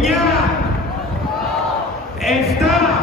Peña está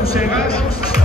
Bruselas.